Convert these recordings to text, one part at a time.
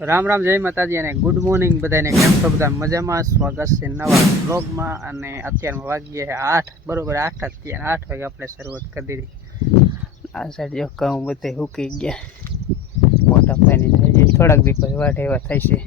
રામ રામ, જય માતાજી અને ગુડ મોર્નિંગ બધાને. કેમ છો બધા? મજામાં? સ્વાગત છે નવા બ્લોગમાં અને અત્યારમાં વાગીએ આઠ, બરોબર આઠ અત્યારે આઠ વાગે આપણે શરૂઆત કરી દીધી. આ સાઈડ જો કહું બધે હુકી ગયા. મોટા પાણી થઈ થોડાક દી પછી વાઢ એવા થાય છે.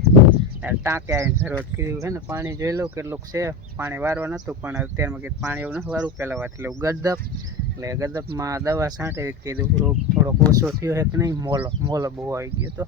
ટાંકે આવીને શરૂઆત કરી છે ને, પાણી જોઈ લઉં કેટલુંક છે. પાણી વારવા નહોતું, પણ અત્યારમાં કીધું પાણી એવું નથી વારવું પહેલાં એટલે ગદપ, એટલે ગદપમાં દવા છાંટી કીધું, રોગ થોડોક ઓછો થયો કે નહીં? મોલો મોલો બહુ આવી ગયો તો.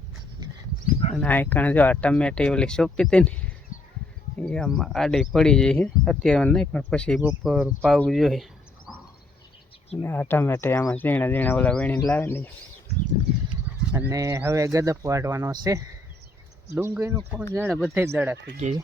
અને આ કણે જો આ ટમેટી ઓલી સોંપી હતી ને, એ આમાં આડી પડી જાય અત્યારે નહીં, પણ પછી બપોર પાવું જોઈએ. અને આ ટમેટા આમાં ઝીણા ઝીણા ઓલા વીણીને લાવે ને અને હવે ગદપ વાટવાનો છે. ડુંગળીનું કોણ જાણે બધા દડા થઈ ગયા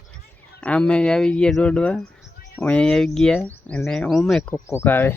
આમે આવી ગયા દોડવા અહીં આવી ગયા અને ઓમે કોક કોક આવે.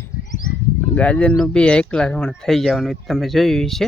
ગાજરનું બી એકલા પણ થઈ જવાનું, તમે જોયું છે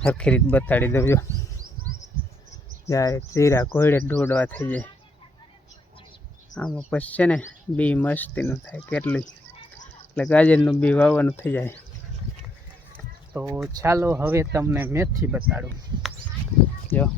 સરખી રીત બતાડી દઉં જ્યારે જીરા કોયડે દોડવા થઈ જાય. આમાં પછી છે ને, બી મસ્તીનું થાય, કેટલું. એટલે ગાજરનું બી વાવવાનું થઈ જાય. તો ચાલો હવે તમને મેથી બતાડું. જો,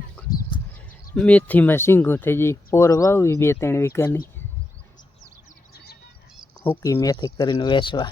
મેથીમાં સિંગો થઈ જાય, પોર વાવી બે ત્રણ વીઘાની. હુકી મેથી કરીને વેચવા.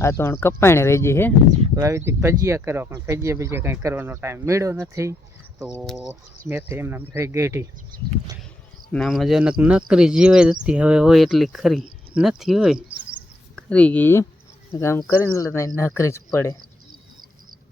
આ તો કપાણી રહી જઈ હે. વાવીથી ભજીયા કરવા, પણ ભજીયા ભજીયા કંઈ કરવાનો ટાઈમ મળ્યો નથી. તો મેથી એમને રહી ગઈ નામ જનક નકરી જીવાય હતી. હવે હોય એટલી ખરી. નથી હોય. ખરી ગઈ એમ. કામ કરીને એટલે ત્યાં નકરી જ પડે.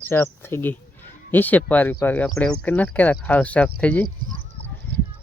સાફ થઈ ગઈ. હિસે પારી પારી. આપણે એવું કે નથી કહેતા ખાવ સાફ થઈ ગઈ.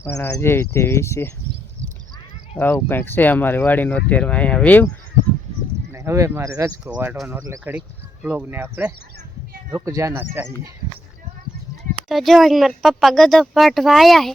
પણ આ જેવી તેવી છે. આવું કંઈક છે. અમારી વાડીનો અત્યારે અહીંયા વેવ. ને હવે મારે રજકો વાઢવાનો એટલે ઘડીક બ્લોગને આપણે રૂક જાના ચાહીએ. તો જો આજ મારા પપ્પા ગદપ વાટવા આયા હે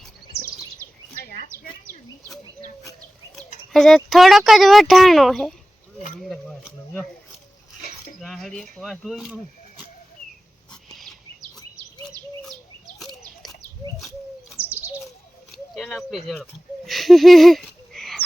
હજે થોડોક જ વઢાણો હે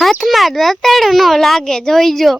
હાથમાં દતેડું ન લાગે, જોઈજો.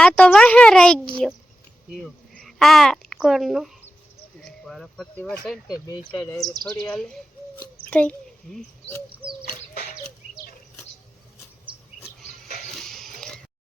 આ તો વાહ રહી ગયો. આ કોરનો. વારાફરતી વાત હોય ને કે બે સાઈડ હારે થોડી હાલે? થઈ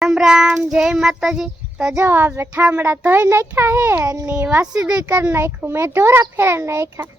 રામ રામ જય માતાજી. તો જો હવે ઠામડા ધોઈ નાખ્યા હે અને વાસીદું કરી નાખ્યું. મેં ઢોરા ફેરા નાખ્યા.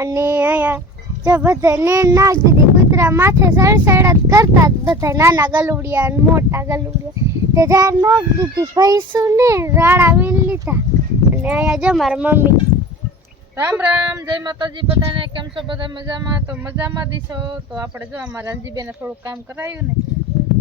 અને અહીંયા જો બધા નેણ નાખી કૂતરા માથે સડ સડ જ કરતા બધા નાના ગલુડિયા અને મોટા ગલુડિયા. તે જ્યારે નોક દીધી ભૈસું ને રાડા વીણ લીધા. અને અહીંયા જો મારા મમ્મી. રામ રામ, જય માતાજી બધાને. કેમ છો બધા મજામાં? તો મજામાં દીશો. તો આપણે જો અમારા રંજીબેને થોડુંક કામ કરાયું ને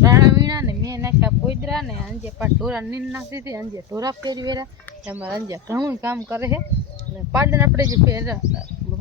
રાણા વીણા ને, મેં નાખ્યા પોદરા ને, અંજે પાછ ઢોરા નીંદ નાખી દીધી, અંજે ઢોરા ફેરવેરા અમારા અંજે ઘણું કામ કરે છે. અને પાડને આપણે જે ફેર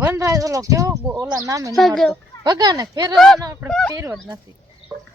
વનરાજ ઓલો કેવો ઓલા નામે. ભગાને ફેરવાનો આપણે ફેરવો જ નથી.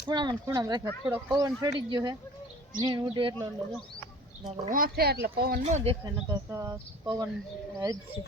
ખૂણામાં ખૂણામાં રાખ્યા. થોડો પવન ચડી ગયો હે. નીણ ઉડે એટલો એટલો જો. વાં થયા એટલે પવન ન દેખાય ન તો પવન હજશે.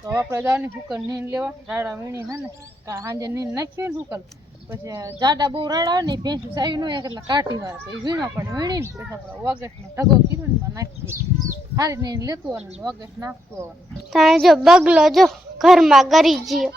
તો આપણે જવાની હુકલ નીંદ લેવા. રાડા વીણી હે ને કા સાંજે નીંદ નાખ્યું ને હુકલ. પછી જાડા બહુ રાડા ને ભેંસું સાવી ન એટલે કાઢી વાળે પછી વીણા પણ વીણી ને પછી આપણે વગેટનો ઢગો કીધું ને એમાં નાખી દઈએ લેતું આવવાનું ને વગેટ નાખતું આવવાનું જો બગલો જો ઘરમાં ગરી ગયો.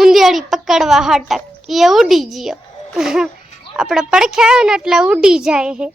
ઉંદેડી પકડવા હાટક એ ઉડી ગયો. આપણે પડખે આવે ને એટલે ઉડી જાય હે.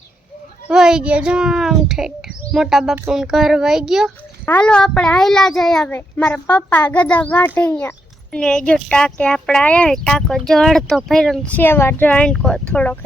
વહી ગયો જો આમ ઠેઠ. મોટા બાપુનું ઘર વહી ગયો. હાલો આપણે હાઈલા જઈ આવે. મારા પપ્પા ગદા વાઢે અહીંયા. એ જો ટાકે આપણે હે, ટાકો જળતો ફેરન સેવા જો આંકો થોડોક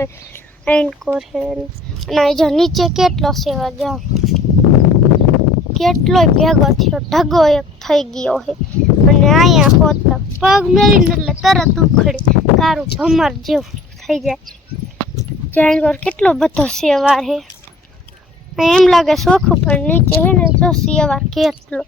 આંકો છે અને જો નીચે કેટલો સેવા જાઓ કેટલોય ભેગો થયો, ઢગો એક થઈ ગયો છે. અને અહીંયા હોતા પગ મેળીને એટલે તરત ઉખડે, કારું ભમર જેવું થઈ જાય. જાણગોર કેટલો બધો સેવાર છે. એમ લાગે શોખ પણ નીચે છે ને જો સેવાર કેટલો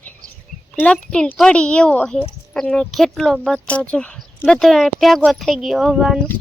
લપટીને પડી એવો છે. અને કેટલો બધો જો, બધો ભેગો થઈ ગયો હોવાનું.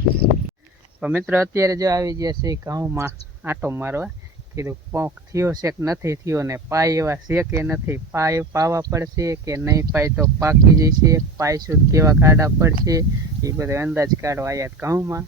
મિત્રો, અત્યારે જો આવી ગયા છે ઘઉંમાં આટો મારવા. કીધું પોંખ થયો છે કે નથી થયો ને પાય એવા છે કે નથી? પાય પાવા પડશે કે નહીં પાય તો પાકી જશે? પાઈશું તો કેવા કાઢા પડશે? એ બધો અંદાજ કાઢવા આવ્યા ઘઉંમાં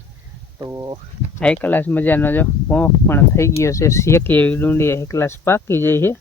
તો હાઈ મજાનો જો પોંખ પણ થઈ ગયો છે શેકી એવી ડુંડી હાઈ પાકી જાય છે.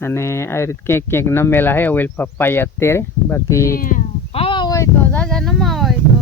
અને આવી રીતે ક્યાંક ક્યાંક નમેલા હે ઓઇલ પાયા અત્યારે. બાકી પાવા હોય તો દાદા નમા હોય તો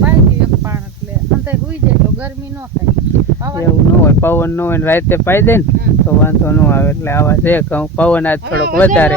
પાઈ એક પાણ એટલે અંતે હુઈ જાય તો ગરમી ન થાય. એવું ન હોય પવન ન હોય ને રાતે પાઈ દે ને તો વાંધો ન આવે. એટલે આવા છે ઘઉં પવન આજ થોડોક વધારે.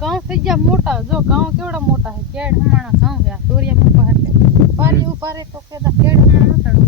ઘઉં થઈ ગયા મોટા. જો ઘઉં કેવડા મોટા છે? કેડ હમણાં ઘઉં ગયા દોરિયા મૂકવા એટલે. પાણી ઉપારે તો કેદા કેડ હમણાં નતાડું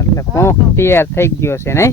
એટલે પોંખ તૈયાર થઈ ગયો છે નહીં?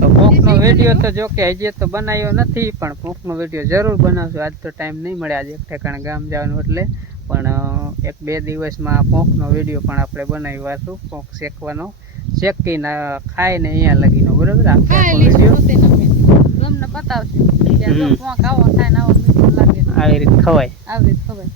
તો પોંખનો વીડિયો તો જો કે હજી તો બનાવ્યો નથી પણ પોંખનો વીડિયો જરૂર બનાવશું આજ તો ટાઈમ નહીં મળે આજે એક ઠેકાણે ગામ જવાનું એટલે. પણ એક બે દિવસમાં પોંખનો વીડિયો પણ આપણે બનાવ્યો હતો પોંખ શેકવાનો. શેકીને ખાઈને અહીંયા લગીનો બરોબર? આવો રીતે ખવાય.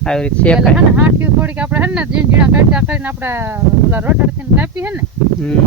આવી રીતે શેકાય. ને થોડીક આપણે હે ને ઝીણઝીણા કાઢતા કરીને આપણે ઓલા રોટરથી કાપી હે ને.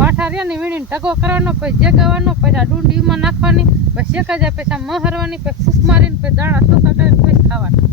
પાઠા રહ્યા ને વીણીને ટકો કરવાનો પછી જગાવવાનો પછી આ ડુંડીમાં નાખવાની પછી શેકા જાય પછી મહરવાની પછી ફૂસ મારીને પછી દાણા સુકા કરીને પછી ખાવાના.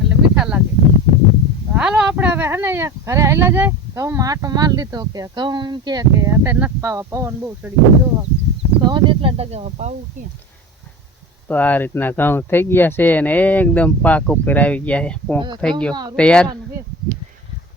એટલે મીઠા લાગે. હાલો આપણે હવે હે ને ઘરે આવેલા જાય ઘઉંમાં આટો માર લીધો કે ઘઉં એમ કે કે અત્યારે નથી પાવા પવન બહુ ચડી ગયો ઘઉં એટલા ડગે પાવું ક્યાં? તો આ રીતના ઘઉં થઈ ગયા છે અને એકદમ પાક ઉપર આવી ગયા છે. પોંક થઈ ગયો. તૈયાર?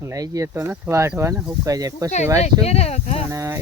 લઈ જઈએ તો નથી વાઢવાના સુકાઈ જાય. પછી અને વાઢશું. ઘેરે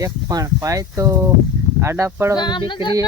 એક પણ પાય તો આડા પડવાની દીકરી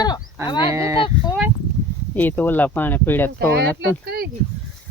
અને એ તો ઓલા પાણી પીડ્યા થવું નતું.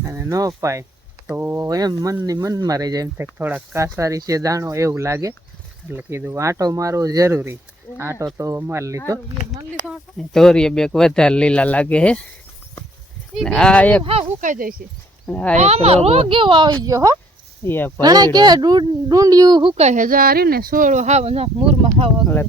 અને ન પાય. તો એમ મનની મનમાં રહી જાય એમ થાય થોડાક કાસારી છે દાણો એવું લાગે. એટલે કીધું આટો મારવો જરૂરી. આટો તો માર લીધો. તોરીએ બેક વધારે લીલા લાગે હે. આ એક- હા હુકાઈ જાય છે. આ એક રોગ એવો આવી ગયો હો.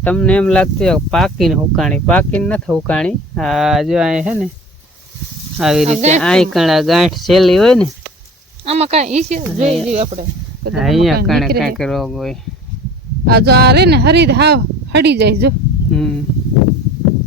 તમને એમ લાગતું પાકીને હુકાણી. પાકીને નથી હુકાણી. આ જો અહીં હે ને આવી રીતે આ કણા ગાંઠ છેલી હોય ને આમાં કાંઈ ઈ છે? જોઈ જોઈએ આપણે. અહીંયા કણે. કાંઈક રોગ હોય. આ જો આ રે ને હરી હાવ હડી જાય જો. હમ.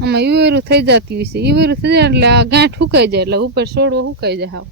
આમાં ઈવેરું થઈ જતી હોય છે. ઈવેરું થઈ જાય એટલે આ ગાંઠ હુકાઈ જાય એટલે ઉપર છોડવો હુકાઈ જાય હાવ.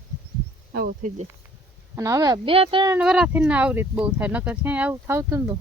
આવું થઈ જાય. અને હવે બે ત્રણ વરાથી ને આવી રીત બહુ થાય. નકર ક્યાંય આવું થતું નતું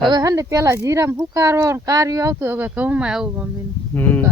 હવે હે ને પેલા જીરામાં હુકારો ને કાર્યું આવતું હવે ઘઉંમાં આવું મમ્મીનું હમ.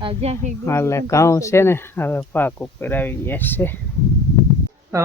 આ જ્યાં ઘઉં છે ને હવે પાક ઉપર આવી ગયા છે.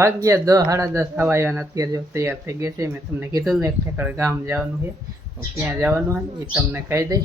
વાગ્યા દસ સાડા દસ થવા આવ્યા અત્યારે જો તૈયાર થઈ ગયા છે. મેં તમને કીધું ને એક ઠેકાણે ગામ જવાનું છે. તો ક્યાં જવાનું હોય એ તમને કહી દઈ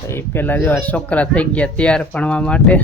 તો એ પહેલાં જો આ છોકરા થઈ ગયા તૈયાર ભણવા માટે.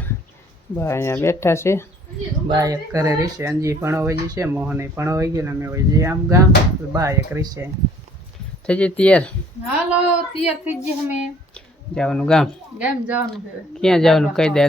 બા અહીંયા બેઠા છે. બા એક ઘરે રહેશે અંજી ભણવાઈ ગઈ છે મોહન ભણવાઈ ગયું ને અમે વહી જઈએ આમ ગામ. બા એક રહેશે થઈ જઈએ તૈયાર? હાલો તૈયાર થઈ ગયા અમે. જવાનું ગામ? ગામ જવાનું ક્યાં જવાનું? કહી દે.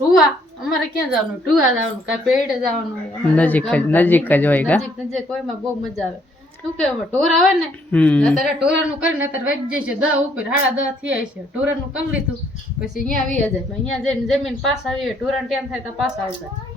ટુવા અમારે ક્યાં જવાનું? ટુવા જવાનું કાંઈ પેડે જવાનું નજીક જ નજીક જ હોય કા? નજીક નજીક હોયમાં બહુ મજા આવે. શું કે ટોર આવે ને અત્યારે અત્યારે ઢોરાનું કરીને અત્યારે જાય છે દહ ઉપર સાડા દહ થયા છે. ઢોરાનું કરી લીધું પછી અહીંયા આવી જાય. અહીંયા જઈને જમીન પાસ આવી ટોરા ટાઈમ થાય તો પાસ આવતા જાય.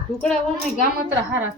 ટુકડા ઓમે ગામત્રા હારા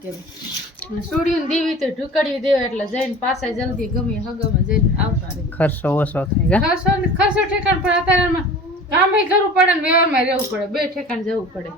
અને સુડિયું દેવી તો ઢુકડ્યું દેવા એટલે જઈને પાસે જલ્દી ગમી હગમાં જઈને આવતા ખર્ચો ઓછો થાય ખર્ચો ખર્ચો ઠેકાણ પણ અત્યારે કામ કરવું પડે ને વ્યવહારમાં રહેવું પડે. બે ઠેકાણ જવું પડે.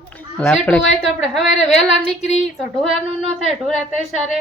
છેટું હોય તો આપણે સવારે વહેલા નીકળી તો ઢોરાનું ન થાય ઢોરા તૈસારે.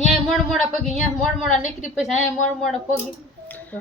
ન્યાય મોડ મોડા પગી અહીંયા મોડ મોડા નીકળી પછી અહીંયા મોડ મોડા પગી.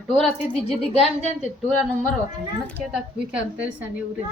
ઢોરા સીધી જીધી ગામ જાય ને તે ઢોરાનો મરવા થાય. નથી કહેતા ભીખ્યા ને ને એવું રે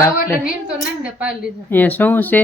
લાવ એટલે નીમ તો નામ ને પાડી લીધું. અહીંયા શું છે?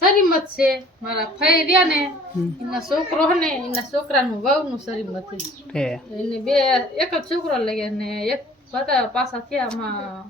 સરીમત છે. મારા ફઈ રહ્યા ને એના છોકરો ને એના છોકરાનું વહુનું સરીમત છે. એને બે એક જ છોકરો લઈ ને એક બધા પાછા થયા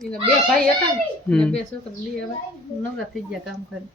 એના બે ભાઈ હતા ને. બે છોકરા લઈ હવે નવરા થઈ ગયા કામ કરી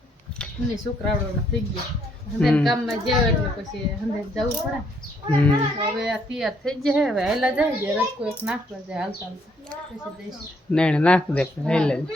એને છોકરા આવડવા થઈ ગયા હંધે કામમાં જેવ એટલે પછી હંધે જવું પડે હવે આ તૈયાર થઈ જાય હવે હેલા જાય છે રજકો એક નાખવા જાય હાલતા હાલતા પછી જઈશું નાખ દે લેજે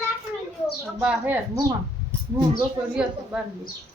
બા હે મુહા મુહ લોકો રહ્યો તો બાર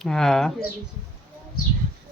હા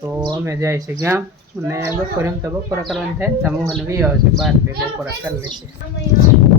તો અમે જાય છે ગામ અને બપોરે એમ તો બપોરે કરવાની થાય ને તો મોહન વી આવશે બાર બે બપોરે કરી લેશે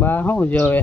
બા શું જોવે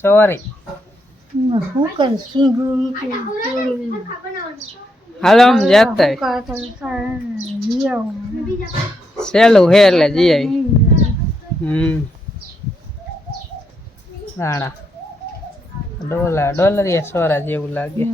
સવારે. હાલો આમ જાતા સહેલું હે એટલે જઈ આવી. હમ. નાણા. ડોલા ડોલરિયા સોરા જેવું લાગે.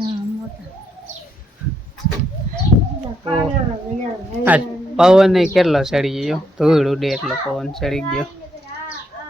પવન કેટલો ચડી ગયો? ધૂળ ઉડે એટલો પવન ચડી ગયો.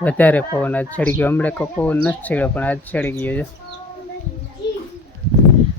વધારે પવન આજ ચડી ગયો. હમણાં કોઈ પવન નથી ચડ્યો, પણ આજ ચડી ગયો છે.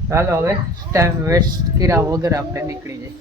ચાલો હવે ટાઈમ વેસ્ટ કર્યા વગર આપણે નીકળી જઈએ.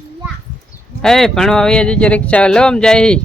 હે, ભણવા આવી જઈએ રિક્ષા. લો આમ જાય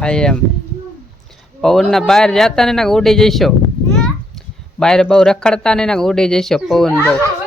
હા. એમ. પવનના બહાર જતા ને ઉડી જઈશો. બહાર બહુ રખડતા ને ઉડી જઈશો. પવન બહુ.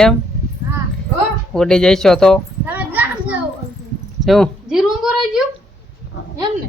એમ? ઉડી જઈશો તો. શું? જીરું બોરાઈ ગયું? એમ ને?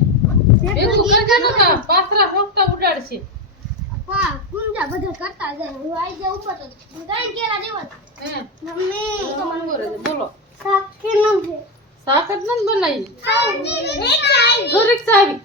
ભેગું કરજે ને કાં ફોકતા ઉડાડશે. હે તો મને બોરે છે, બોલો. જ નથી બનાવી. જો રિક્ષા આવી.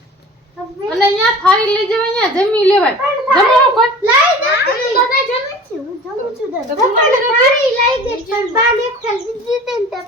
અને અહીંયા થાળી લઈ જવાય અહીંયા જમી લેવાય. જમવાનું કોઈ?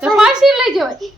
તો પાછી લઈ જવાય.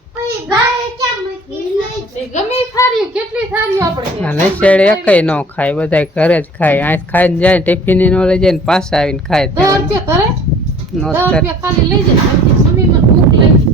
એ ગમે ઈ થાળીઓ કેટલી થાળી આપણે અને છેડે એકય ન ખાય બધાય ઘરે જ ખાય. આ ખાઈને જાય ટિફિન નો લઈ જાય ને પાછા આવીને ખાય તો રૂપિયા કરે નો રૂપિયા ખાલી લઈ જાય પછી મને ભૂખ લાગી.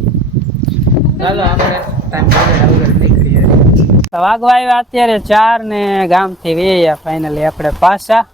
ચાલો આપણે ટાઈમ પર વગર નીકળીએ તો વાગવા આવ્યા અત્યારે ચાર ને ગામથી વેયા ફાઇનલી આપણે પાછા.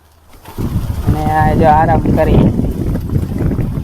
અને આ જો આરામ કરીએ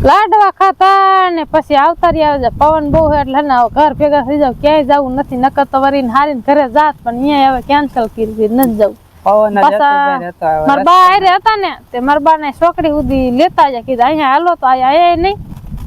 લાડવા ખાતા ને પછી આવતા રહ્યા પવન બહુ એટલે ને ઘર ભેગા થઈ જાવ. ક્યાંય જવું નથી. નકર તો વરીને હારીને ઘરે જાત પણ અહીંયા હવે કેન્સલ કરી દીધું નથી જવું. મારા બા હતા ને તે મારા બા ને છોકરી સુધી લેતા જાય કીધું અહીંયા હાલો તો આયા નહીં.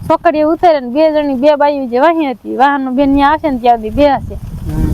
છોકરી ઉતરે ને બે જણી બે બાઈ જે વાહી હતી વાહન બેન ત્યાં આવશે ને ત્યાં સુધી બે હશે.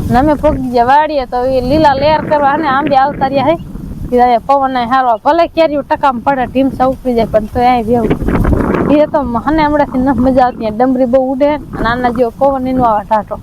ને અમે પગી જે વાડીએ તો એ લીલા લેર કરવા ને આંબે આવતા રહ્યા હે. પવન હારો ભલે કેરીઓ ટકામાં પડે ઢીમસા ઉપડી જાય પણ તો અહીં બેવું એ તો મને હમણાંથી ન મજા આવતી. ડમરી બહુ ઉડે નાના જેવો પવન એનો આવે ટાટો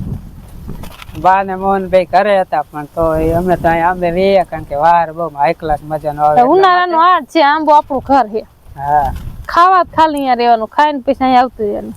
બા ને મોહનભાઈ ઘરે હતા પણ તો એ અમે તો આંબે વેયા કારણ કે વાર બહુ હાઈ ક્લાસ મજાનો આવે એટલા ઉનાળાનો આડ છે આંબો આપણું ઘર છે. હા. ખાવા ખાલી અહીંયા રહેવાનું ખાઈને પૈસા અહીંયા આવતું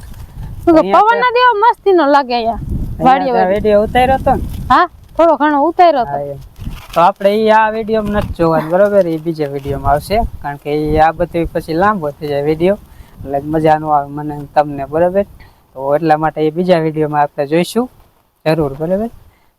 પવન ના દેવા મસ્તી નો લાગે અહીંયા. વીડિયો ઉતાર્યો હતો હા? થોડો ઘણો ઉતાર્યો હતો તો આપણે એ આ વિડીયોમાં નથી જોવાનું બરોબર? એ બીજા વિડીયોમાં આવશે. કારણ કે એ આ બધું પછી લાંબો થઈ જાય વીડિયો એટલે મજા ન આવે મને તમને બરોબર? તો એટલા માટે એ બીજા વિડીયોમાં આપણે જોઈશું. જરૂર બરોબર?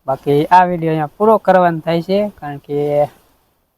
બાકી આ વીડિયો અહીંયા પૂરો કરવાનો થાય છે કારણ કે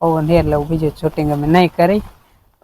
પવન છે એટલે બીજું શૂટિંગ અમે નહીં કરી.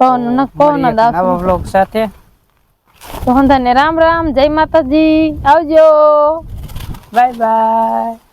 પવન પવન નવા બ્લોગ સાથે. તો હંધાને રામ રામ જય માતાજી આવજો. 拜拜。